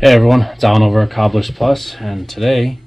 Hey everyone, it's Alan over at Cobblers Plus, and today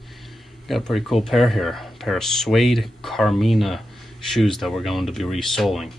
got a pretty cool pair here. A pair of suede Carmina shoes that we're going to be resoling.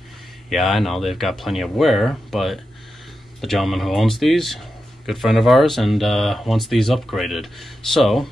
Yeah, I know they've got plenty of wear, but the gentleman who owns these, good friend of ours, and uh, wants these upgraded. So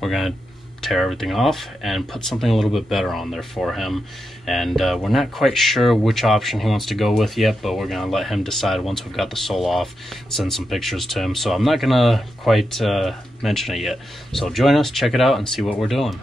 we're gonna tear everything off and put something a little bit better on there for him. And uh, we're not quite sure which option he wants to go with yet, but we're to let him decide once we've got the sole off, send some pictures to him. So I'm not to quite uh, mention it yet. So join us, check it out, and see what we're doing.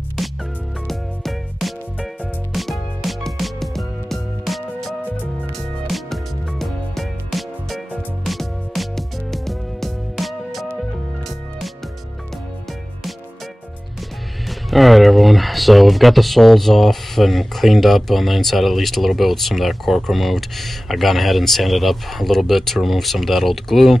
Alright everyone, so we've got the soles off and cleaned up on the inside at least a little bit with some of that cork removed. I've gone ahead and sanded up a little bit to remove some of that old glue.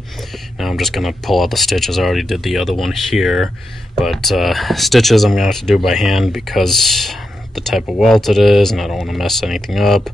Now I'm just going to pull out the stitches. I already did the other one here, but uh, stitches I'm going to have to do by hand because the type of welt it is and I don't want to mess anything up.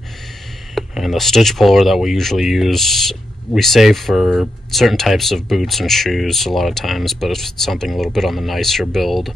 And the stitch puller that we usually use we save for certain types of boots and shoes a lot of times, but if it's something a little bit on the nicer build,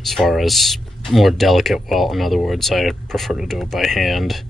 as far as more delicate well, in other words, I prefer to do it by hand.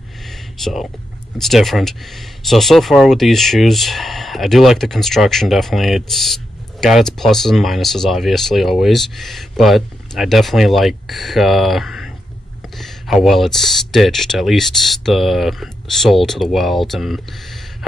So it's different. So so far with these shoes, I do like the construction. Definitely, it's got its pluses and minuses, obviously, always, but I definitely like. Uh, how well it's stitched, at least the sole to the welt and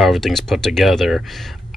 how everything's put together.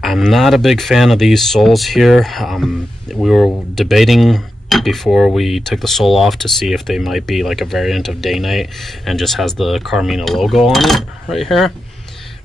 I'm not a big fan of these soles here. Um, we were debating before we took the sole off to see if they might be like a variant of Dainite and just has the Carmina logo on it right here.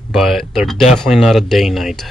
But they're definitely not a Dainite.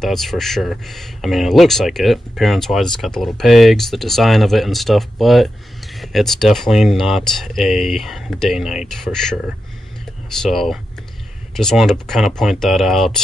That's for sure. I mean, it looks like it. Appearance wise, it's got the little pegs, the design of it and stuff, but it's definitely not a Dainite for sure. So just wanted to kind of point that out.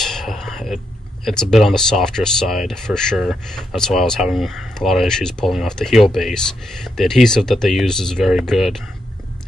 It, it's a bit on the softer side for sure. That's why I was having a lot of issues pulling off the heel base. The adhesive that they use is very good,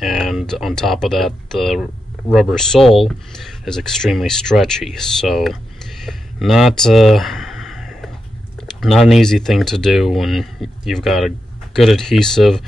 and on top of that, the rubber sole is extremely stretchy. So, not uh, not an easy thing to do when you've got a good adhesive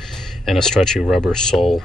and a stretchy rubber sole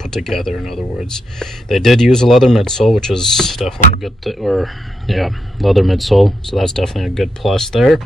put together in other words. They did use a leather midsole which is definitely a good or yeah leather midsole so that's definitely a good plus there.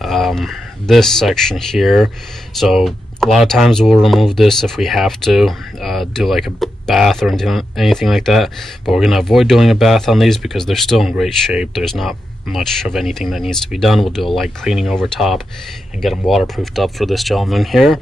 Um, this section here so a lot of times we'll remove this if we have to uh, do like a bath or anything, anything like that but we're going to avoid doing a bath on these because they're still in great shape. There's not much of anything that needs to be done. We'll do a light cleaning over top and get them waterproofed up for this gentleman here.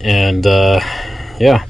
And uh, yeah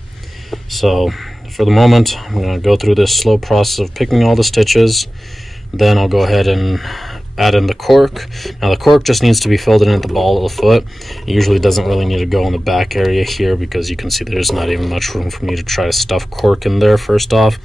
so for the moment I'm going to go through this slow process of picking all the stitches then I'll go ahead and add in the cork. Now the cork just needs to be filled in at the ball of the foot. It usually doesn't really need to go in the back area here because you can see there's not even much room for me to try to stuff cork in there first off.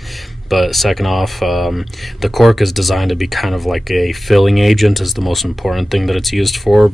But second off, um, the cork is designed to be kind of like a filling agent is the most important thing that it's used for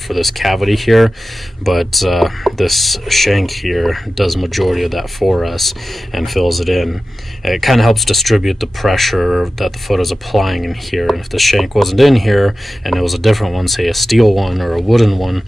for this cavity here but uh, this shank here does majority of that for us and fills it in. It kind of helps distribute the pressure that the foot is applying in here and if the shank wasn't in here and it was a different one say a steel one or a wooden one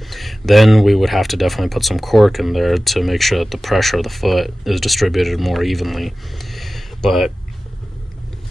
then we would have to definitely put some cork in there to make sure that the pressure of the foot is distributed more evenly. But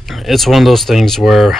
it's one of those things where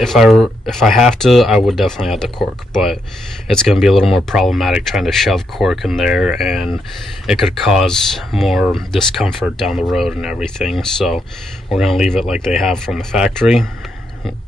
if I if I have to, I would definitely add the cork, but it's going to be a little more problematic trying to shove cork in there, and it could cause more discomfort down the road and everything. So we're going to leave it like they have from the factory,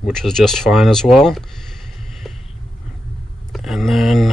which is just fine as well. And then,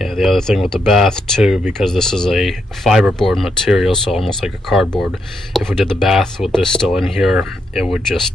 yeah, the other thing with the bath too, because this is a fiberboard material, so almost like a cardboard. If we did the bath with this still in here, it would just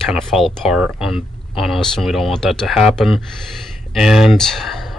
kind of fall apart on on us and we don't want that to happen. And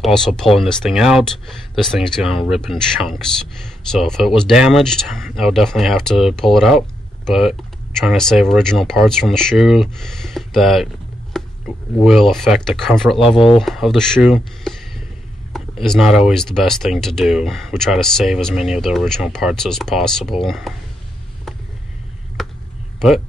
also pulling this thing out this thing's gonna rip in chunks. So if it was damaged I would definitely have to pull it out. But trying to save original parts from the shoe that will affect the comfort level of the shoe is not always the best thing to do. We try to save as many of the original parts as possible. But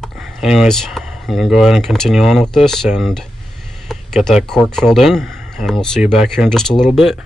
anyways I'm going to go ahead and continue on with this and get that cork filled in and we'll see you back here in just a little bit.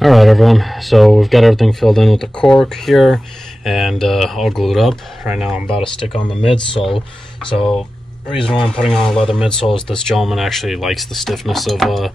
Alright everyone, so we've got everything filled in with the cork here and uh, all glued up. Right now I'm about to stick on the midsole. So the reason why I'm putting on a leather midsole is this gentleman actually likes the stiffness of uh,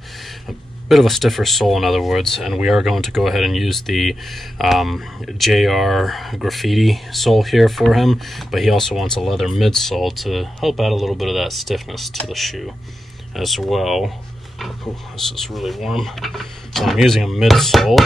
bit of a stiffer sole in other words and we are going to go ahead and use the um, JR graffiti sole here for him but he also wants a leather midsole to help add a little bit of that stiffness to the shoe as well. Oh, this is really warm. So I'm using a midsole.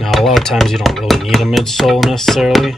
Now a lot of times you don't really need a midsole necessarily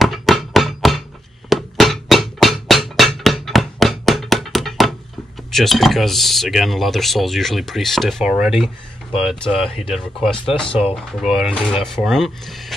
just because, again, leather sole is usually pretty stiff already. But uh, he did request this, so we'll go ahead and do that for him.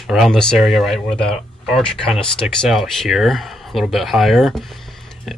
Around this area, right where that arch kind of sticks out here, a little bit higher,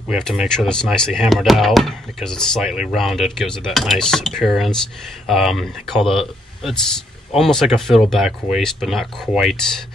we have to make sure that's nicely hammered out because it's slightly rounded, gives it that nice appearance. Um, called a, it's almost like a fiddleback waist, but not quite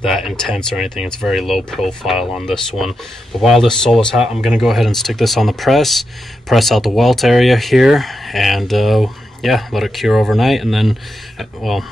that intense or anything. It's very low profile on this one. But while this sole is hot, I'm going to go ahead and stick this on the press, press out the welt area here, and uh, yeah, let it cure overnight. And then, uh, well,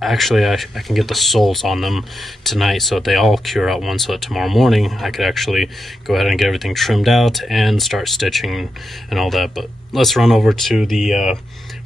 actually, I, I can get the soles on them tonight so that they all cure out one so that tomorrow morning I could actually go ahead and get everything trimmed out and start stitching and all that. But let's run over to the uh,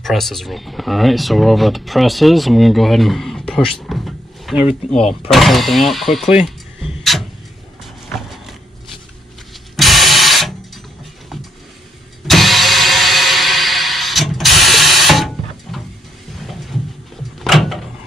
presses real quick. All right, so we're over at the presses. I'm going to go ahead and push everything, well, press everything out quickly.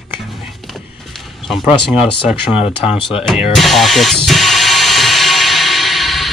Okay. So I'm pressing out a section at a time so that any air pockets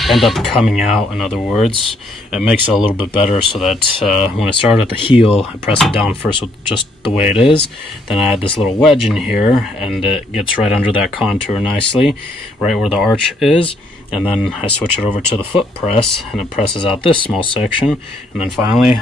end up coming out, in other words. It makes it a little bit better so that uh, when I start at the heel, I press it down first with just the way it is. Then I add this little wedge in here, and it gets right under that contour nicely, right where the arch is. And then I switch it over to the foot press, and it presses out this small section. And then finally,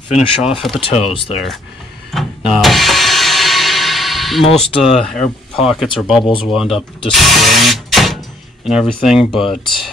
finish off at the toes there. Now, most uh, air pockets or bubbles will end up disappearing and everything, but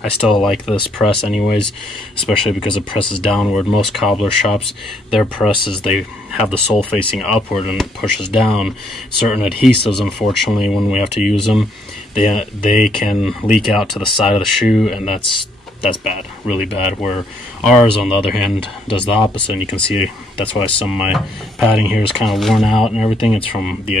I still like this press anyways, especially because it presses downward. Most cobbler shops, their presses, they have the sole facing upward and it pushes down. Certain adhesives, unfortunately, when we have to use them, they, they can leak out to the side of the shoe and that's that's bad, really bad. Where ours, on the other hand, does the opposite. And you can see that's why some of my padding here is kind of worn out and everything. It's from the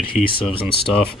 adhesives and stuff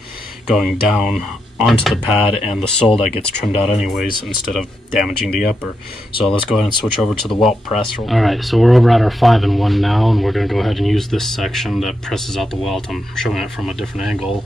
going down onto the pad and the sole that gets trimmed out anyways instead of damaging the upper. So let's go ahead and switch over to the welt press. All right, so we're over at our 5 and 1 now and we're going to go ahead and use this section that presses out the welt. I'm showing it from a different angle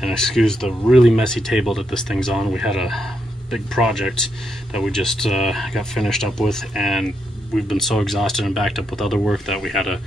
and excuse the really messy table that this thing's on. We had a big project that we just uh, got finished up with, and we've been so exhausted and backed up with other work that we had to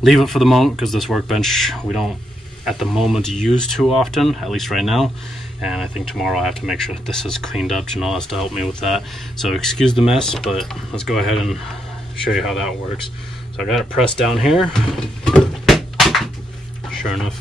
leave it for the moment because this workbench we don't at the moment use too often, at least right now. And I think tomorrow I have to make sure this is cleaned up. Janelle has to help me with that. So excuse the mess, but let's go ahead and show you how that works. So I got it pressed down here. Sure enough,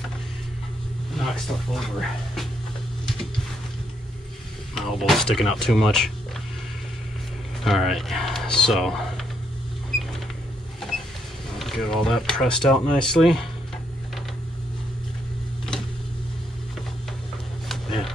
knock stuff over my elbow sticking out too much. All right, so get all that pressed out nicely. Yeah,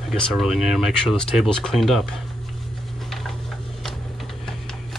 I guess I really need to make sure this table's cleaned up.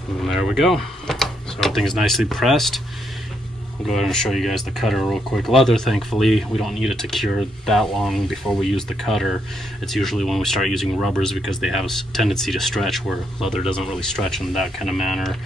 And there we go. So everything's nicely pressed. I'll go ahead and show you guys the cutter real quick. Leather, thankfully, we don't need it to cure that long before we use the cutter. It's usually when we start using rubbers because they have a tendency to stretch where leather doesn't really stretch in that kind of manner.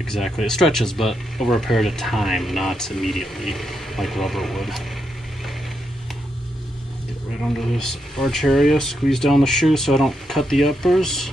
Exactly, it stretches, but over a period of time, not immediately like rubber would. Right under this arch area, squeeze down the shoe so I don't cut the uppers.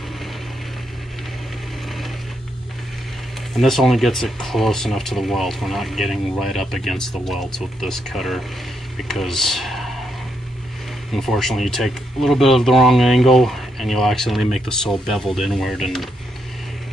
And this only gets it close enough to the welt. We're not getting right up against the welt with this cutter because unfortunately you take a little bit of the wrong angle and you'll accidentally make the sole beveled inward and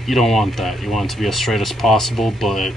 you don't want that. You want it to be as straight as possible, but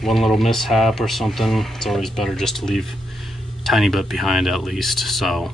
one little mishap or something, it's always better just to leave tiny bit behind at least. So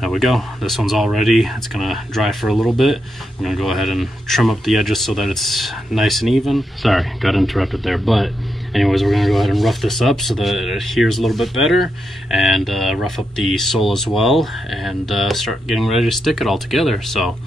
there we go. This one's all ready. It's gonna dry for a little bit. I'm gonna go ahead and trim up the edges so that it's nice and even. Sorry got interrupted there. But anyways we're gonna go ahead and rough this up so that it adheres a little bit better and uh, rough up the sole as well and uh, start getting ready to stick it all together. So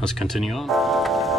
let's continue on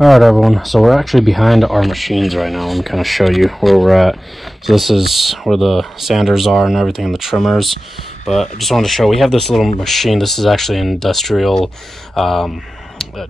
Alright everyone, so we're actually behind our machines right now and kind of show you where we're at. So this is where the sanders are and everything and the trimmers. But I just wanted to show, we have this little machine. This is actually industrial um,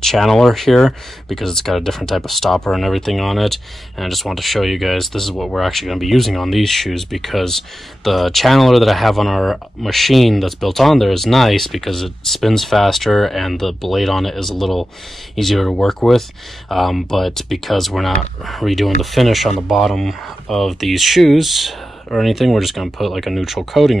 channeler here because it's got a different type of stopper and everything on it. And I just want to show you guys this is what we're actually going to be using on these shoes because the channeler that I have on our machine that's built on there is nice because it spins faster and the blade on it is a little easier to work with. Um, but because we're not redoing the finish on the bottom of these shoes or anything. We're just going to put like a neutral coating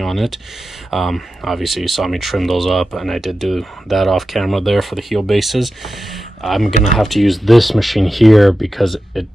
on it. Um, obviously, you saw me trim those up, and I did do that off camera there for the heel bases. I'm going to have to use this machine here because it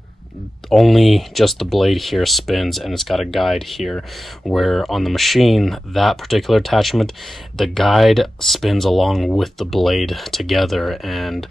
only just the blade here spins and it's got a guide here where on the machine that particular attachment the guide spins along with the blade together and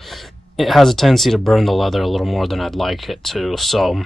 it has a tendency to burn the leather a little more than I'd like it to so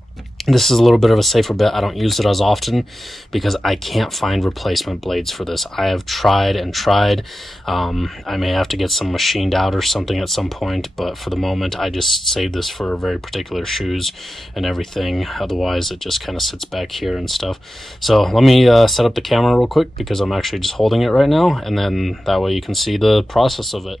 this is a little bit of a safer bet. I don't use it as often because I can't find replacement blades for this. I have tried and tried. Um, I may have to get some machined out or something at some point, but for the moment, I just save this for very particular shoes and everything. Otherwise, it just kind of sits back here and stuff. So let me uh, set up the camera real quick because I'm actually just holding it right now, and then that way you can see the process of it.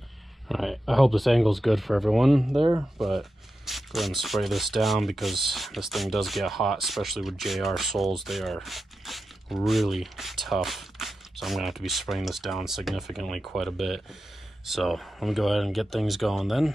All right, I hope this angle is good for everyone there, but Go ahead and spray this down because this thing does get hot, especially with JR soles. They are really tough. So I'm to have to be spraying this down significantly quite a bit. So let me go ahead and get things going then.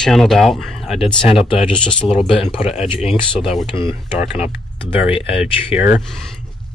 channeled out. I did sand up the edges just a little bit and put an edge ink so that we can darken up the very edge here.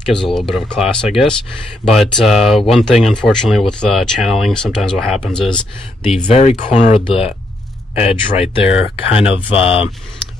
Gives a little bit of a class i guess. But uh, one thing unfortunately with uh, channeling sometimes what happens is the very corner of the edge right there kind of uh,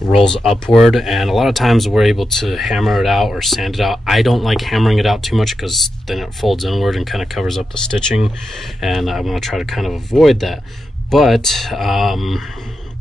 rolls upward. And a lot of times we're able to hammer it out or sand it out. I don't like hammering it out too much because then it folds inward and kind of covers up the stitching. And i want to try to kind of avoid that. But um,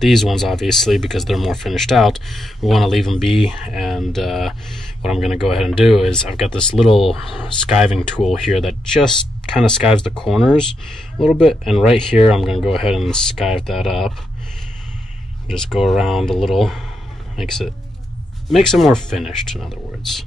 these ones obviously because they're more finished out. We want to leave them be and uh, what i'm going to go ahead and do is i've got this little skiving tool here that just kind of skives the corners a little bit and right here i'm going to go ahead and skive that up. Just go around a little makes it makes it more finished in other words.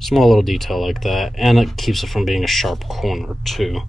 Small little detail like that and it keeps it from being a sharp corner too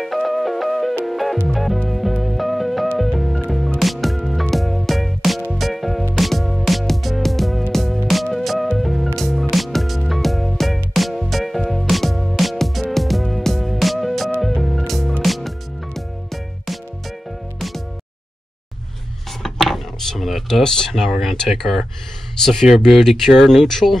of that dust. Now we're going to take our Saphir Beauty Cure Neutral.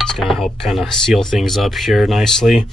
It's going to help kind of seal things up here nicely.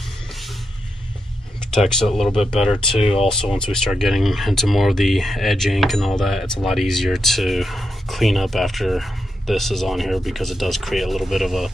Protects it a little bit better too. Also, once we start getting into more of the edge ink and all that, it's a lot easier to clean up after this is on here because it does create a little bit of a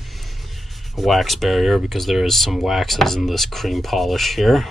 wax barrier because there is some waxes in this cream polish here.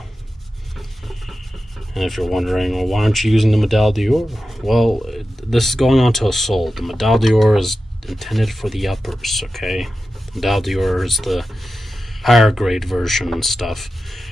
And if you're wondering, well, why aren't you using the Medaille d'Or? Well, this is going on to a sole. The Medaille d'Or is intended for the uppers, okay? The Medaille d'Or is the higher grade version and stuff.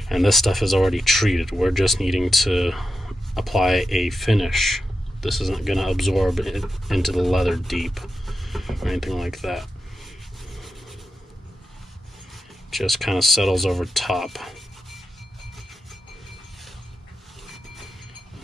And this stuff is already treated. We're just needing to apply a finish. This isn't going to absorb into the leather deep or anything like that. Just kind of settles over top.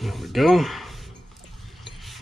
There we go.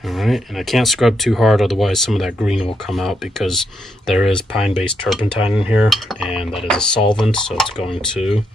All right, and I can't scrub too hard, otherwise some of that green will come out because there is pine-based turpentine in here, and that is a solvent, so it's going to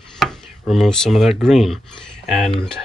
remove some of that green. And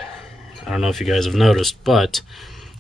I don't know if you guys have noticed, but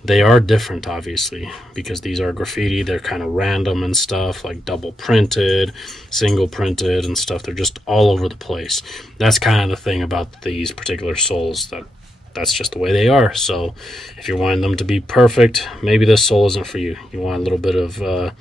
they are different, obviously, because these are graffiti. They're kind of random and stuff, like double printed, single printed, and stuff. They're just all over the place. That's kind of the thing about these particular soles that that's just the way they are. So if you're wanting them to be perfect, maybe this sole isn't for you. You want a little bit of uh,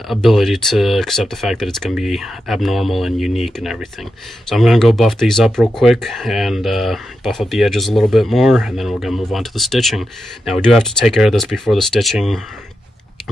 ability to accept the fact that it's going to be abnormal and unique and everything. So I'm going to go buff these up real quick and uh, buff up the edges a little bit more, and then we're going to move on to the stitching. Now we do have to take care of this before the stitching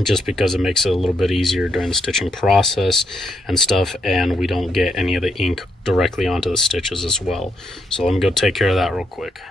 just because it makes it a little bit easier during the stitching process and stuff and we don't get any of the ink directly onto the stitches as well so let me go take care of that real quick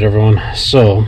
Alright everyone, so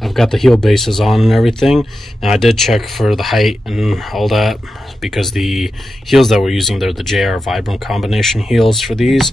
I've got the heel bases on and everything. Now I did check for the height and all that because the heels that we're using, they're the JR Vibram combination heels for these.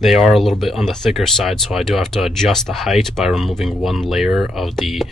They are a little bit on the thicker side, so I do have to adjust the height by removing one layer of the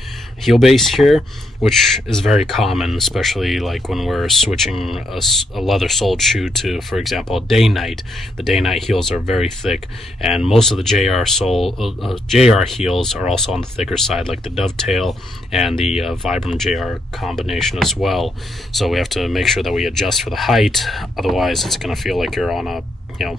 heel base here, which is very common, especially like when we're switching a, a leather soled shoe to, for example, dainite. The dainite heels are very thick, and most of the JR sole uh, uh JR heels are also on the thicker side, like the dovetail and the uh, Vibram JR combination as well. So we have to make sure that we adjust for the height, otherwise it's going to feel like you're on a you know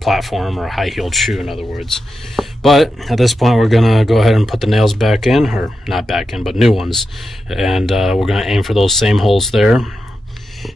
platform or a high heeled shoe, in other words. But at this point, we're going to go ahead and put the nails back in, or not back in, but new ones. And uh, we're going to aim for those same holes there.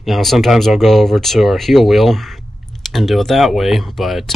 Now, sometimes I'll go over to our heel wheel and do it that way, but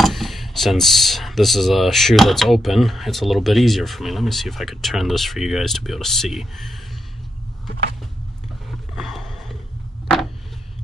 since this is a shoe that's open, it's a little bit easier for me. Let me see if I could turn this for you guys to be able to see.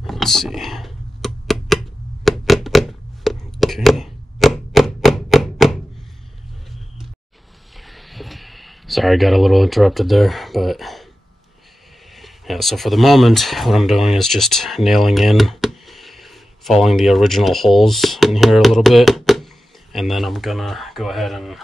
Let's see. Okay. Sorry, I got a little interrupted there, but yeah, so for the moment, what I'm doing is just nailing in, following the original holes in here a little bit, and then I'm gonna go ahead and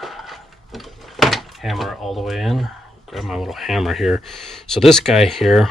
hammer all the way in. Grab my little hammer here. So this guy here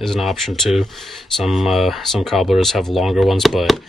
is an option too. Some uh, some cobblers have longer ones, but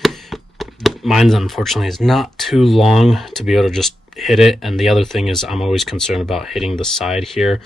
mine unfortunately is not too long to be able to just hit it. And the other thing is i'm always concerned about hitting the side here.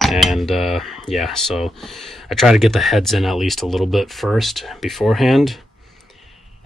And uh, yeah so i try to get the heads in at least a little bit first beforehand.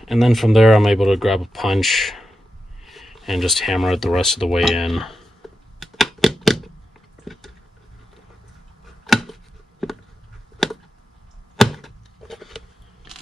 And then from there i'm able to grab a punch and just hammer it the rest of the way in.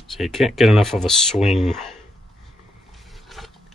So you can't get enough of a swing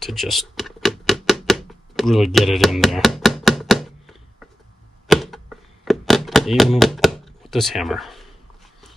to just really get it in there. Even with this hammer.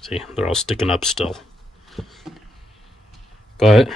See, they're all sticking up still. But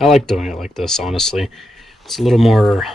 I like doing it like this, honestly. It's a little more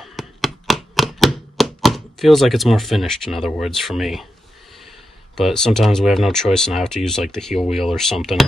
feels like it's more finished in other words for me. But sometimes we have no choice and I have to use like the heel wheel or something.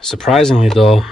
Surprisingly, though,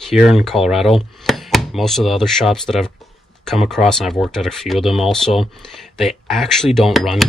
here in Colorado, most of the other shops that I've come across, and I've worked at a few of them also, they actually don't run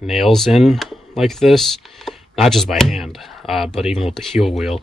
nails in like this, not just by hand, uh, but even with the heel wheel,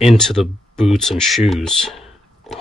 into the boots and shoes,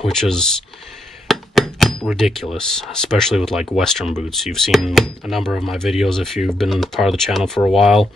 which is ridiculous, especially with like Western boots. You've seen a number of my videos if you've been part of the channel for a while.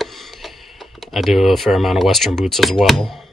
I do a fair amount of Western boots as well.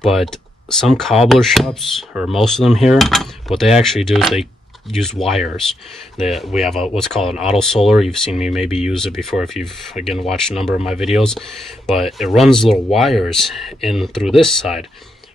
But some cobbler shops, or most of them here, what they actually do is they use wires. They, we have a what's called an auto solar. You've seen me maybe use it before if you've again watched a number of my videos, but it runs little wires in through this side,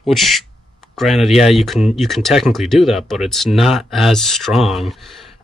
which granted, yeah, you can you can technically do that, but it's not as strong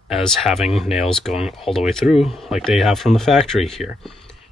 as having nails going all the way through like they have from the factory here.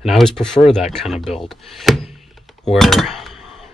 And I always prefer that kind of build where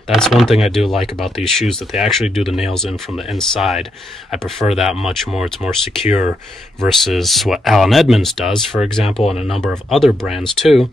that's one thing I do like about these shoes that they actually do the nails in from the inside. I prefer that much more. It's more secure versus what Allen Edmonds does, for example, and a number of other brands too.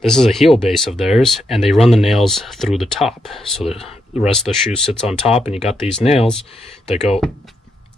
This is a heel base of theirs, and they run the nails through the top. So the, the rest of the shoe sits on top, and you got these nails that go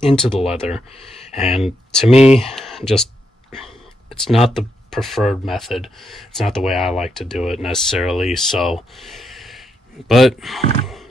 into the leather. And to me, just it's not the preferred method. It's not the way I like to do it necessarily. So, but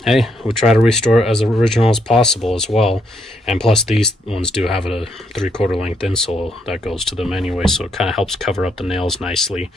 hey, we try to restore it as original as possible as well. And plus, these ones do have a three quarter length insole that goes to them anyway, so it kind of helps cover up the nails nicely.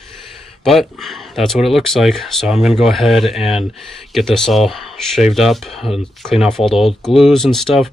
But that's what it looks like. So I'm going to go ahead and get this all shaved up and clean off all the old glues and stuff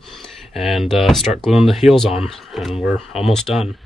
and uh, start gluing the heels on. And we're almost done.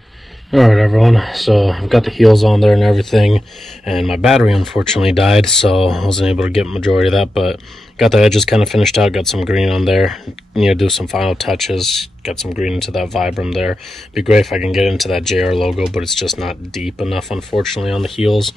Alright everyone, so I've got the heels on there and everything, and my battery unfortunately died, so I wasn't able to get majority of that, but got the edges kind of finished out, got some green on there, you know, do some final touches, got some green into that Vibram there. Be great if I can get into that JR logo, but it's just not deep enough, unfortunately, on the heels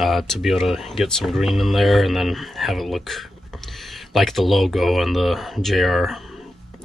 uh, to be able to get some green in there and then have it look like the logo and the JR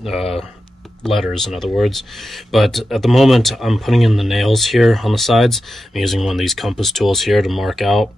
uh, letters, in other words. But at the moment, I'm putting in the nails here on the sides. I'm using one of these compass tools here to mark out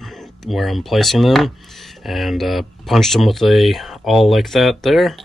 where I'm placing them. And uh, punched them with a awl like that there.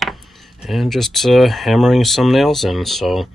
And just uh, hammering some nails in. So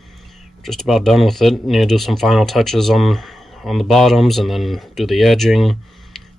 just about done with it. Need to do some final touches on, on the bottoms and then do the edging.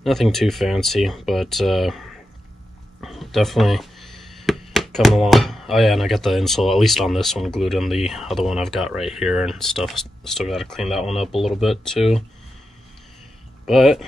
Nothing too fancy, but uh, definitely coming along. Oh yeah, and I got the insole, at least on this one, glued in the other one I've got right here and stuff. Still got to clean that one up a little bit too. But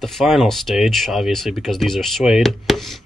the final stage, obviously because these are suede,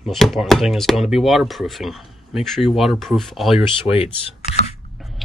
most important thing is going to be waterproofing. Make sure you waterproof all your suedes.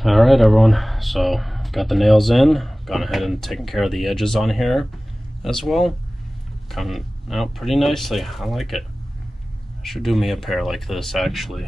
Alright everyone, so got the nails in, gone ahead and taken care of the edges on here as well. Coming out pretty nicely, I like it. Should do me a pair like this actually.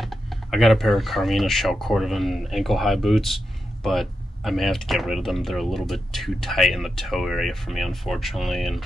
I got a pair of Carmina shell cordovan ankle high boots, but I may have to get rid of them. They're a little bit too tight in the toe area for me, unfortunately, and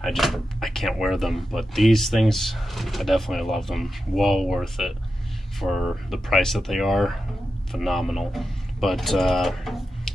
I just I can't wear them. But these things, I definitely love them. Well worth it for the price that they are. Phenomenal. But uh,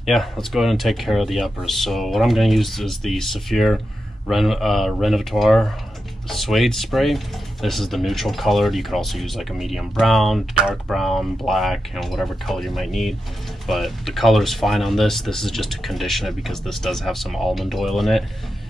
yeah, let's go ahead and take care of the uppers. So what I'm going to use is the Saphir Ren uh, Renovateur suede spray. This is the neutral colored. You could also use like a medium brown, dark brown, black, and whatever color you might need. But the color is fine on this. This is just to condition it because this does have some almond oil in it.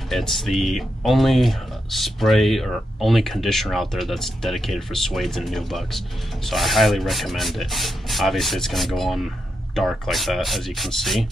It's the only spray or only conditioner out there that's dedicated for suedes and nubucks. So I highly recommend it. Obviously it's gonna go on dark like that, as you can see.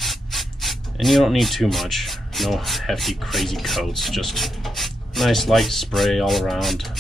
And you don't need too much. No hefty, crazy coats, just Nice light spray all around.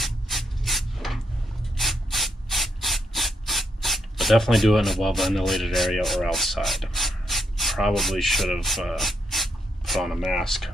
Definitely do it in a well ventilated area or outside. Probably should have uh, put on a mask,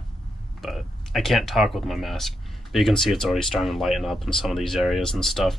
but I can't talk with my mask. But you can see it's already starting to lighten up in some of these areas and stuff.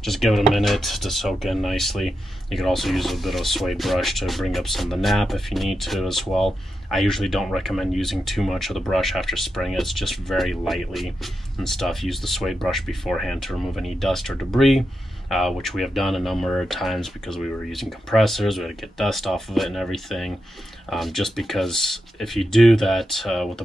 Just give it a minute to soak in nicely. You can also use a bit of suede brush to bring up some of the nap if you need to as well. I usually don't recommend using too much of the brush after spraying it. It's just very lightly and stuff. Use the suede brush beforehand to remove any dust or debris, uh, which we have done a number of times because we were using compressors. We had to get dust off of it and everything. Um, just because if you do that uh, with the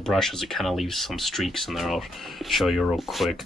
brushes, it kind of leaves some streaks in there. I'll show you real quick.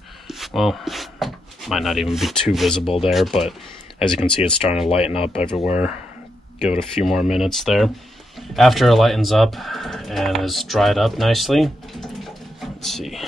Well, might not even be too visible there, but as you can see, it's starting to lighten up everywhere. Give it a few more minutes there. After it lightens up and is dried up nicely, let's see.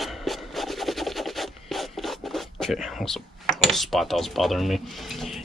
Okay, also little spot that was bothering me.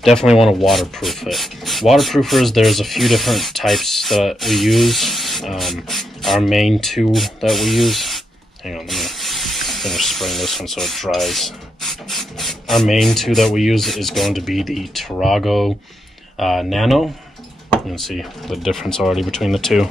Definitely want to waterproof it. Waterproofers, there's a few different types that we use. Um, our main two that we use, hang on, let me finish spraying this one so it dries. Our main two that we use is going to be the Tarrago uh, Nano. You can see the difference already between the two.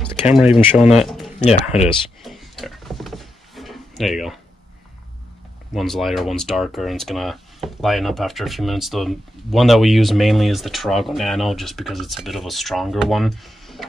Is the camera even showing that? Yeah, it is. There, there you go. One's lighter, one's darker, and it's gonna lighten up after a few minutes. The one that we use mainly is the Tarrago Nano, just because it's a bit of a stronger one.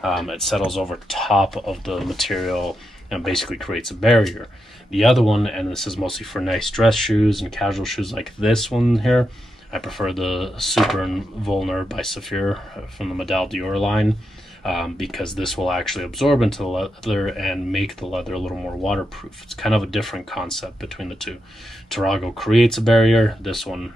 Um, it settles over top of the material and basically creates a barrier. The other one, and this is mostly for nice dress shoes and casual shoes like this one here, I prefer the Super Invulner by Saphir from the Medaille d'Or line um, because this will actually absorb into the leather and make the leather a little more waterproof. It's kind of a different concept between the two. Tarrago creates a barrier, this one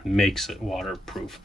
makes it waterproof.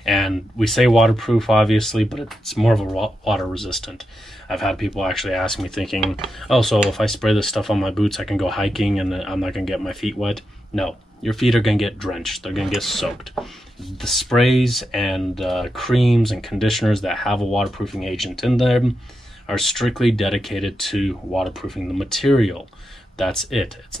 And we say waterproof, obviously, but it's more of a water resistant. I've had people actually ask me, thinking, oh, so if I spray this stuff on my boots, I can go hiking and I'm not going to get my feet wet. No, your feet are going to get drenched, they're going to get soaked. The sprays and uh, creams and conditioners that have a waterproofing agent in them are strictly dedicated to waterproofing the material. That's it. It's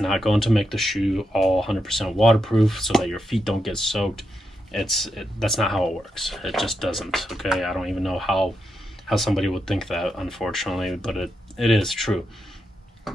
not going to make the shoe all 100% waterproof so that your feet don't get soaked it's it, that's not how it works. It just doesn't. Okay, I don't even know how how somebody would think that, unfortunately, but it it is true.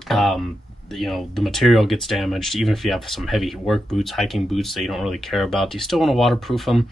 Um, you know, the material gets damaged. Even if you have some heavy work boots, hiking boots that you don't really care about, you still want to waterproof them.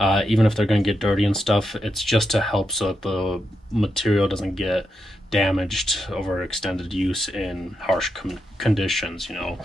Uh, even if they're going to get dirty and stuff, it's just to help so that the material doesn't get damaged over extended use in harsh com- conditions, you know,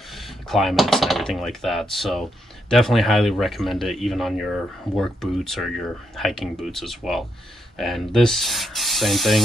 climates and everything like that. So definitely highly recommend it even on your work boots or your hiking boots as well. And this same thing,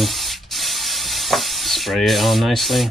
spray it on nicely.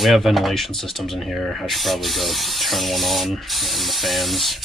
We have ventilation systems in here. I should probably go turn one on and the fans.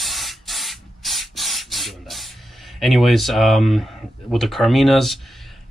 Anyways, um, with the Carminas,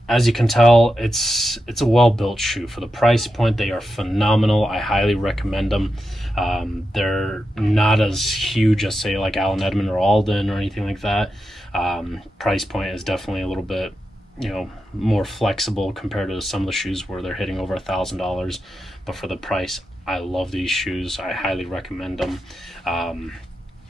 as you can tell, it's it's a well built shoe for the price point. They are phenomenal. I highly recommend them. Um, they're not as huge as say like Allen Edmond or Alden or anything like that. Um, price point is definitely a little bit you know more flexible compared to some of the shoes where they're hitting over a thousand dollars. But for the price, I love these shoes. I highly recommend them. Um,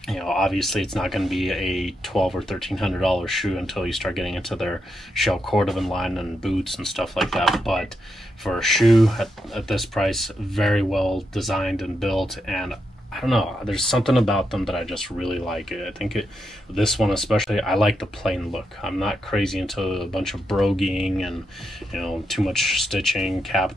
you know obviously it's not going to be a 12 or 1300 dollar shoe until you start getting into their shell cordovan line and boots and stuff like that but for a shoe at, at this price very well designed and built and I don't know. There's something about them that I just really like. I think it, this one especially, I like the plain look. I'm not crazy into a bunch of broguing and you know too much stitching, cap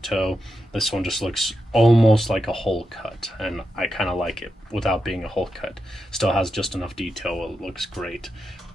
toe. This one just looks almost like a whole cut, and I kind of like it without being a whole cut. Still has just enough detail. It looks great,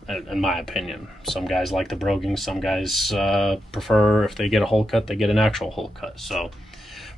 in my opinion. Some guys like the broguing. Some guys uh, prefer if they get a whole cut, they get an actual whole cut. So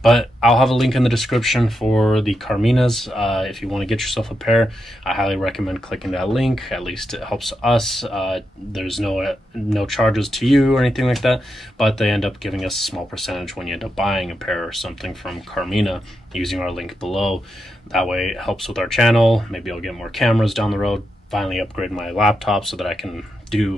but I'll have a link in the description for the Carminas. Uh, if you want to get yourself a pair, I highly recommend clicking that link. At least it helps us. Uh, there's no no charges to you or anything like that, but they end up giving us a small percentage when you end up buying a pair or something from Carmina using our link below. That way it helps with our channel. Maybe I'll get more cameras down the road. Finally upgrade my laptop so that I can do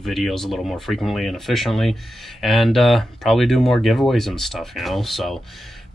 videos a little more frequently and efficiently and uh, probably do more giveaways and stuff, you know. So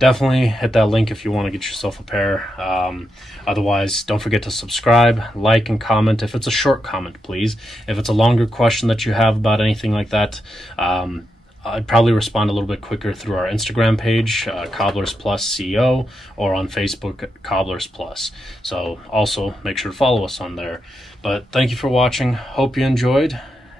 definitely hit that link if you want to get yourself a pair. Um, otherwise, don't forget to subscribe, like, and comment. If it's a short comment, please. If it's a longer question that you have about anything like that, um, I'd probably respond a little bit quicker through our Instagram page, uh, Cobblers Plus CEO, or on Facebook, Cobblers Plus. So also make sure to follow us on there. But thank you for watching. Hope you enjoyed,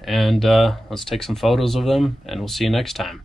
and uh, let's take some photos of them, and we'll see you next time.